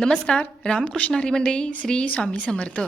नमस्कार रामकृष्ण हरी श्री स्वामी समर्थ.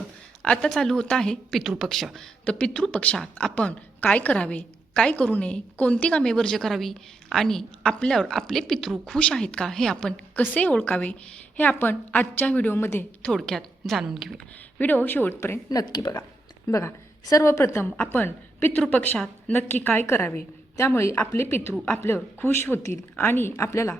आता चालू होत आहे पितृपक्ष. तर पितृपक्षात आपण काय करावे काय करू नये कोणती कामे वर्ज करावी आणि आपल्यावर आपले पितृ खुश आहेत का हे आपण कसे ओळखावे हे आपण आजच्या व्हिडिओमध्ये थोडक्यात जाणून घेऊया. व्हिडिओ शेवटपर्यंत नक्की बघा. बघा सर्वप्रथम आपण पितृपक्षात नक्की काय करावे त्यामुळे आपले पितृ आपल्यावर खुश होतील आणि आपल्याला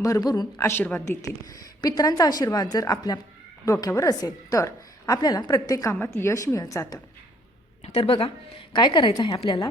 भरभरून आशीर्वाद देतील. पितरांचा आशीर्वाद जर आपल्या डोक्यावर असेल तर आपल्याला प्रत्येक कामात यश मिळत जातं. तर बघा काय करायचं आहे आपल्याला?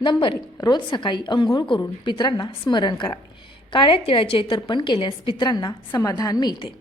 नंबर एक रोज सकाळी अंघोळ करून पितरांना स्मरण करावे काळ्या तिळाचे तर्पण केल्यास पित्रांना समाधान मिळते.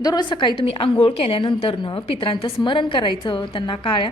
दररोज सकाळी तुम्ही आंघोळ केल्यानंतरनं पितरांचं स्मरण करायचं त्यांना काळ्या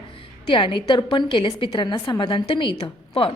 तिळाने तर्पण केल्यास पितरांना समाधान तर मिळतं. पण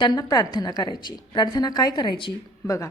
त्यांना प्रार्थना करायची. प्रार्थना काय करायची? बघा.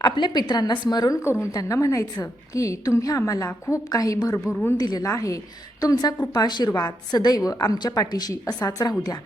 आपल्या पित्रांना स्मरण करून त्यांना म्हणायचं की तुम्ही आम्हाला खूप काही भरभरून दिलेलं आहे. तुमचा कृपाशीर्वाद सदैव आमच्या पाठीशी असाच राहू द्या.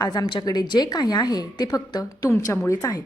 आज आमच्याकडे जे काही आहे ते फक्त तुमच्यामुळेच आहे.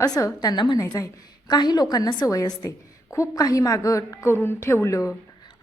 असं त्यांना म्हणायचं आहे. काही लोकांना सवय असते. खूप काही मागत करून ठेवलं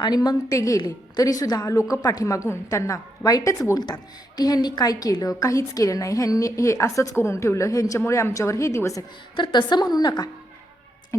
आणि मग ते गेले. तरीसुद्धा लोक पाठीमागून त्यांना वाईटच बोलतात की ह्यांनी काय केलं काहीच केलं नाही ह्यांनी हे असंच करून ठेवलं ह्यांच्यामुळे आमच्यावर हे दिवस आहे. तर तसं म्हणू नका.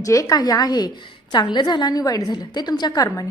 जे काही आहे चांगलं झालं आणि वाईट झालं ते तुमच्या कर्माने.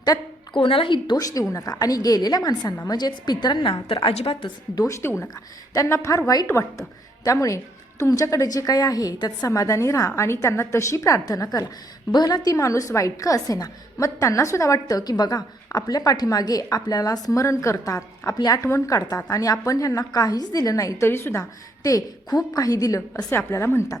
त्यात कोणालाही दोष देऊ नका. आणि गेलेल्या माणसांना म्हणजेच पितरांना तर अजिबातच दोष देऊ नका. त्यांना फार वाईट वाटतं. त्यामुळे तुमच्याकडे जे काही आहे त्यात समाधानी राहा आणि त्यांना तशी प्रार्थना करा. भला ती माणूस वाईट का असे ना मग त्यांनासुद्धा वाटतं की बघा आपल्या पाठीमागे आपल्याला स्मरण करतात आपली आठवण काढतात आणि आपण ह्यांना काहीच दिलं नाही तरीसुद्धा ते खूप काही दिलं असे आपल्याला म्हणतात.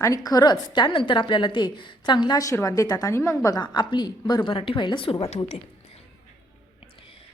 आणि खरंच त्यानंतर आपल्याला ते चांगला आशीर्वाद देतात. आणि मग बघा आपली भरभराटी व्हायला सुरुवात होते.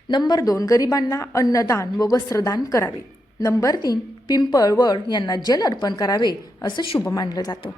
नंबर दोन गरिबांना अन्नदान व वस्त्रदान करावे. नंबर तीन पिंपळवळ यांना जल अर्पण करावे असं शुभ मानलं जातं.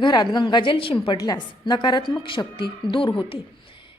घरात गंगाजल शिंपडल्यास नकारात्मक शक्ती दूर होते.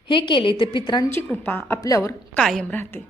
हे केले तर पितरांची कृपा आपल्यावर कायम राहते.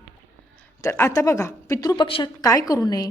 तर आता बघा पितृपक्षात काय करू नये?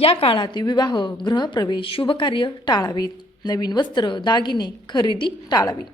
या काळात विवाह गृहप्रवेश शुभकार्य टाळावेत. नवीन वस्त्र दागिने खरेदी टाळावी.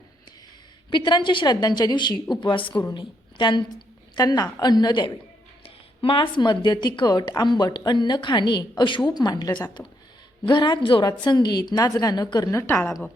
पित्रांच्या श्राद्धांच्या दिवशी उपवास करू नये. त्यां त्यांना अन्न द्यावे. मांस मद्य तिखट आंबट अन्न खाणे अशुभ मानलं जातं. घरात जोरात संगीत नाचगाणं करणं टाळावं.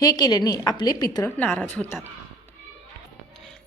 हे केल्याने आपले पित्र नाराज होतात.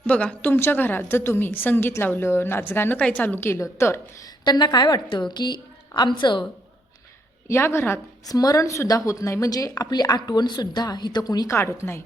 बघा तुमच्या घरात जर तुम्ही संगीत लावलं नाचगाणं काय चालू केलं तर त्यांना काय वाटतं की आमचं या घरात स्मरणसुद्धा होत नाही म्हणजे आपली आठवणसुद्धा इथं कोणी काढत नाही.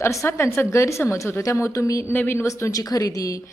तर असा त्यांचा गैरसमज होतो. त्यामुळे तुम्ही नवीन वस्तूंची खरेदी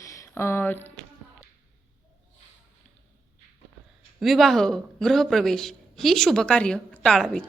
विवाह गृहप्रवेश ही शुभकार्य टाळावीत.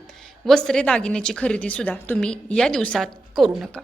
वस्त्रे दागिन्याची खरेदीसुद्धा तुम्ही या दिवसात करू नका.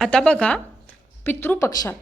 आता बघा पितृपक्षात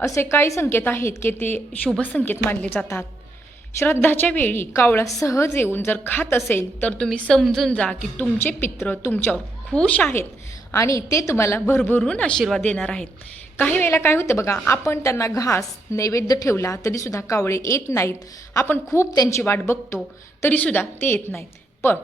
असे काही संकेत आहेत की ते शुभ संकेत मानले जातात. श्राद्धाच्या वेळी कावळा सहज येऊन जर खात असेल तर तुम्ही समजून जा की तुमचे पित्र तुमच्यावर खुश आहेत आणि ते तुम्हाला भरभरून आशीर्वाद देणार आहेत. काही वेळेला काय होतं बघा आपण त्यांना घास नैवेद्य ठेवला तरीसुद्धा कावळे येत नाहीत. आपण खूप त्यांची वाट बघतो तरीसुद्धा ते येत नाहीत. पण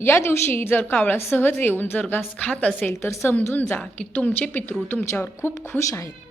या दिवशी जर कावळा सहज येऊन जर घास खात असेल तर समजून जा की तुमचे पितृ तुमच्यावर खूप खुश आहेत.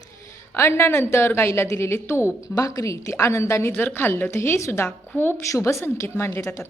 अन्नानंतर गाईला दिलेले तूप भाकरी ती आनंदाने जर खाल्लं तर हे सुद्धा खूप शुभ संकेत मानले जातात.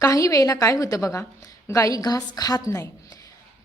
काही वेळेला काय होतं बघा गाई घास खात नाही.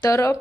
तर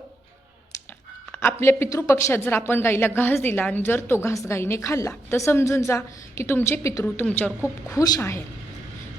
आपल्या पितृपक्षात जर आपण गाईला घास दिला आणि जर तो घास गाईने खाल्ला तर समजून जा की तुमचे पितृ तुमच्यावर खूप खुश आहेत.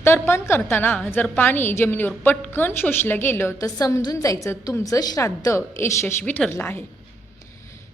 तर्पण करताना जर पाणी जमिनीवर पटकन शोषलं गेलं तर समजून जायचं तुमचं श्राद्ध यशस्वी ठरलं आहे.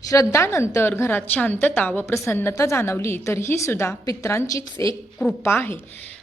श्रद्धानंतर घरात शांतता व प्रसन्नता जाणवली तर ही सुद्धा पित्रांचीच एक कृपा आहे.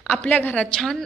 आपल्या घरात छान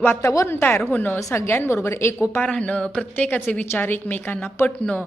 वातावरण तयार होणं सगळ्यांबरोबर एकोपा राहणं प्रत्येकाचे विचार एकमेकांना पटणं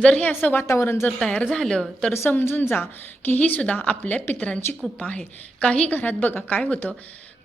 जर हे असं वातावरण जर तयार झालं तर समजून जा की ही सुद्धा आपल्या पित्रांची कृपा आहे. काही घरात बघा काय होतं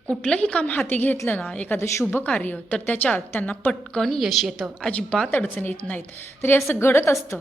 कुठलंही काम हाती घेतलं ना एखादं शुभ कार्य तर त्याच्यात त्यांना पटकन यश येतं. अजिबात अडचण येत नाहीत. तरी असं घडत असतं.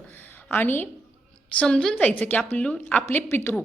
आणि समजून जायचं की आपलं आपले पितृ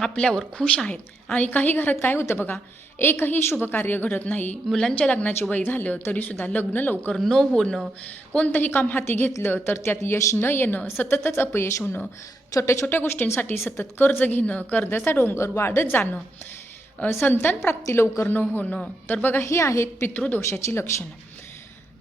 आपल्यावर खुश आहेत. आणि काही घरात काय होतं बघा एकही शुभकार्य घडत नाही. मुलांच्या लग्नाचे वय झालं तरीसुद्धा लग्न लवकर न होणं कोणतंही काम हाती घेतलं तर त्यात यश न येणं सततच अपयश होणं छोट्या छोट्या गोष्टींसाठी सतत कर्ज घेणं कर्जाचा डोंगर वाढत जाणं संतान प्राप्ती लवकर न होणं तर बघा ही आहेत पितृदोषाची लक्षणं.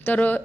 तर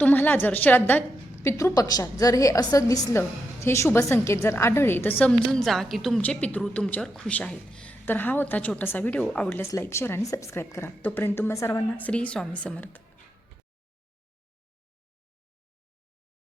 तुम्हाला जर श्राद्धात पितृपक्षात जर हे असं दिसलं हे शुभ संकेत जर आढळले तर समजून जा की तुमचे पितृ तुमच्यावर खुश आहेत. तर हा होता छोटासा व्हिडिओ. आवडल्यास लाईक शेअर आणि सबस्क्राईब करा. तोपर्यंत तुम्हा सर्वांना श्री स्वामी समर्थ.